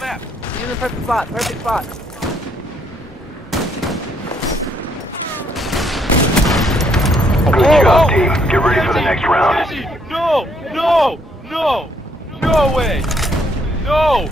map. He's in the perfect spot. Perfect spot. Good oh, job, oh. team. Get ready for the next round. No! No! No! No way! No!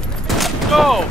No!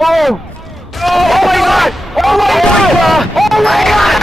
Oh! No! Oh my god! Oh my oh god! Oh my god!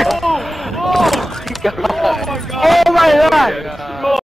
Oh! Oh! Oh my god! Oh, oh. oh my god!